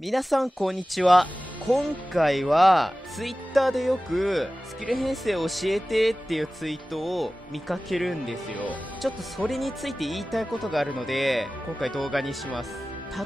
皆さんこんにちは。今回は Twitter でよくスキル編成教えてっていうツイートを見かけるんですよ。ちょっとそれについて言いたいことがあるので今回動画にします。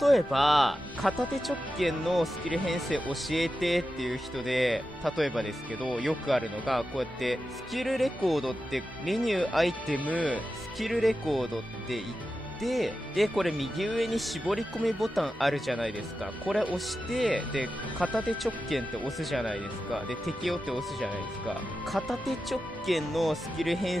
例えば片手直剣のスキル編成教えてっていう人で例えばですけどよくあるのがこうやってスキルレコードってメニューアイテムスキルレコードって言ってで、で、これ右上に絞り込みボタンあるじゃないですか。これ押して、で、片手直剣って押すじゃないですか。で、敵をって押すじゃないですか。片手直剣のスキル編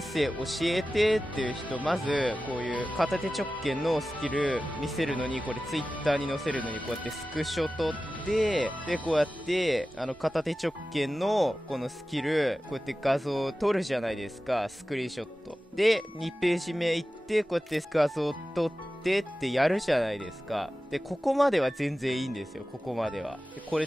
成教えてっていう人、まず、こういう片手直剣のスキル見せるのに、これ Twitter に載せるのに、こうやってスクショ撮って、で、こうやって、あの、片手直剣のこのスキル、こうやって画像を撮るじゃないですか。スクリーンショット。で、2ページ目行って、こうやって画像を撮ってってやるじゃないですか。で、ここまでは全然いいんですよ、ここまでは。で、これ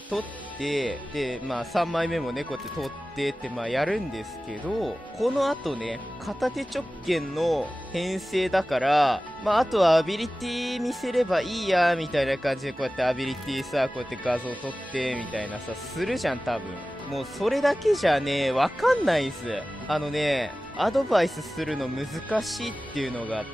撮って、で、まあ3枚目もね、こうやって撮ってってまあやるんですけど、この後ね、片手直剣の編成だから、まああとはアビリティ見せればいいや、みたいな感じでこうやってアビリティさ、こうやって画像撮って、みたいなさ、するじゃん、多分。もうそれだけじゃね、わかんないっす。あのね、アドバイスするの難しいっていうのがあっ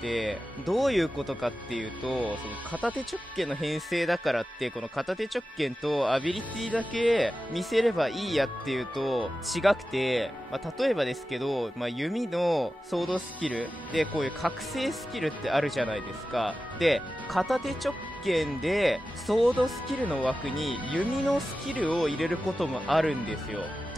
て、どういうことかっていうと、その片手直剣の編成だからって、この片手直剣とアビリティだけ見せればいいやっていうと違くて、まあ、例えばですけど、まあ、弓のソードスキルでこういう覚醒スキルってあるじゃないですか。で、片手直剣でソードスキルの枠に弓のスキルを入れることもあるんですよ。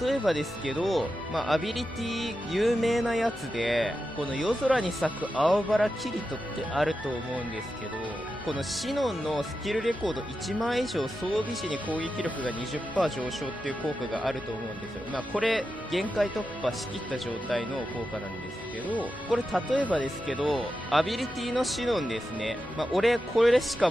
例えばですけど、まあ、アビリティ有名なやつで、この夜空に咲く青バラキリトってあると思うんですけど、このシノンのスキルレコード1枚以上装備時に攻撃力が20%上昇っていう効果があると思うんですよ。まあこれ限界突破しきった状態の効果なんですけど、これ例えばですけど、アビリティのシノンですね。まあ俺これしか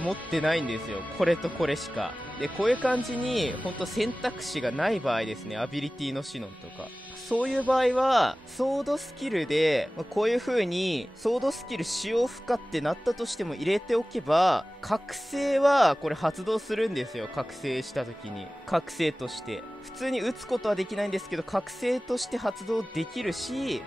持ってないんですよ。これとこれしか。で、こういう感じに、ほんと選択肢がない場合ですね、アビリティのシノンとか。そういう場合は、ソードスキルで、まあ、こういう風に、ソードスキル使用不可ってなったとしても入れておけば、覚醒はこれ発動するんですよ、覚醒した時に。覚醒として。普通に撃つことはできないんですけど、覚醒として発動できるし、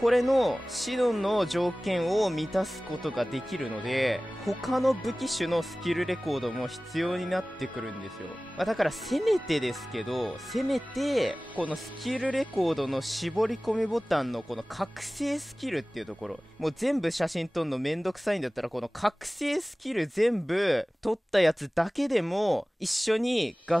これのシドンの条件を満たすことができるので、他の武器種のスキルレコードも必要になってくるんですよ。まあ、だからせめてですけど、せめて、このスキルレコードの絞り込みボタンのこの覚醒スキルっていうところ、もう全部写真撮るのめんどくさいんだったら、この覚醒スキル全部撮ったやつだけでも、一緒に画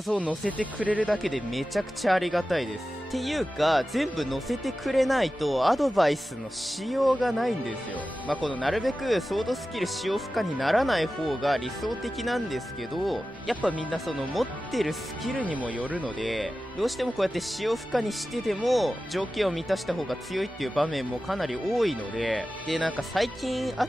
像載せてくれるだけでめちゃくくちゃありがたいです。ていうか、全部載せてくれないとアドバイスのしようがないんですよ。まあ、このなるべくソードスキル使用不可にならない方が理想的なんですけど、やっぱみんなその持ってるスキルにもよるので、どうしてもこうやって使用不可にしてでも条件を満たした方が強いっていう場面もかなり多いので、で、なんか最近あっ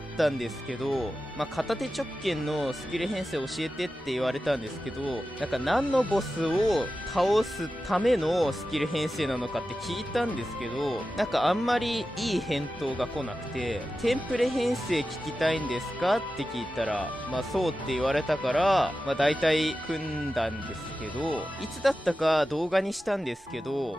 たんですけど、まあ、片手直剣のスキル編成教えてって言われたんですけど、なんか何のボスを倒すためのスキル編成なのかって聞いたんですけど、なんかあんまりいい返答が来なくて、テンプレ編成聞きたいんですかって聞いたら、まあそうって言われたから、まあ大体組んだんですけど、いつだったか動画にしたんですけど、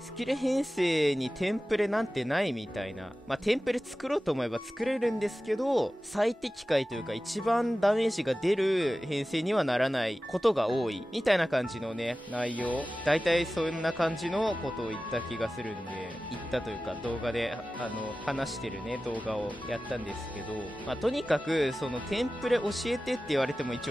スキル編成にテンプレなんてないみたいな。まあテンプレ作ろうと思えば作れるんですけど、最適解というか一番ダメージが出る編成にはならないことが多い。みたいな感じのね、内容。大体そんな感じのことを言った気がするんで、言ったというか動画で、あの、話してるね、動画をやったんですけど、まあ、とにかく、そのテンプレ教えてって言われても一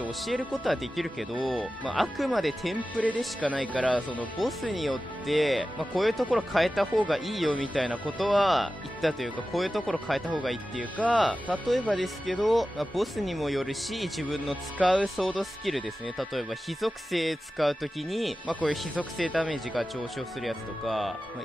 応教えることはできるけど、まあ、あくまでテンプレでしかないから、そのボスによって、まあ、こういうところ変えた方がいいよみたいなことは言ったというか、こういうところ変えた方がいいっていうか、例えばですけど、まあ、ボスにもよるし、自分の使うソードスキルですね。例えば、非属性使うときに、まあ、こういう非属性ダメージが上昇するやつとか、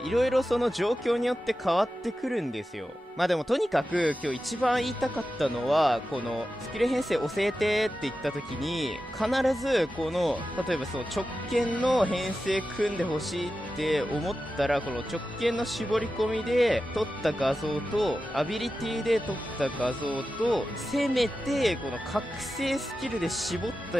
いろいろその状況によって変わってくるんですよ。まあでもとにかく今日一番言いたかったのは、このスキル編成教えてって言った時に、必ずこの、例えばその直剣の編成組んでほしいって思ったら、この直剣の絞り込みで撮った画像と、アビリティで撮った画像と、せめてこの覚醒スキルで絞った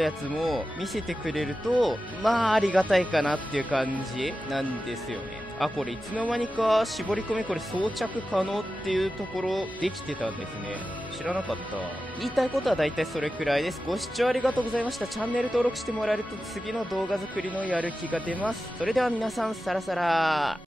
やつも見せてくれると、まあありがたいかなっていう感じなんですよね。あ、これいつの間にか絞り込みこれ装着可能っていういうところできてたんですね。知らなかった。言いたいことは大体それくらいです。ご視聴ありがとうございました。チャンネル登録してもらえると次の動画作りのやる気が出ます。それでは皆さん、さらさら。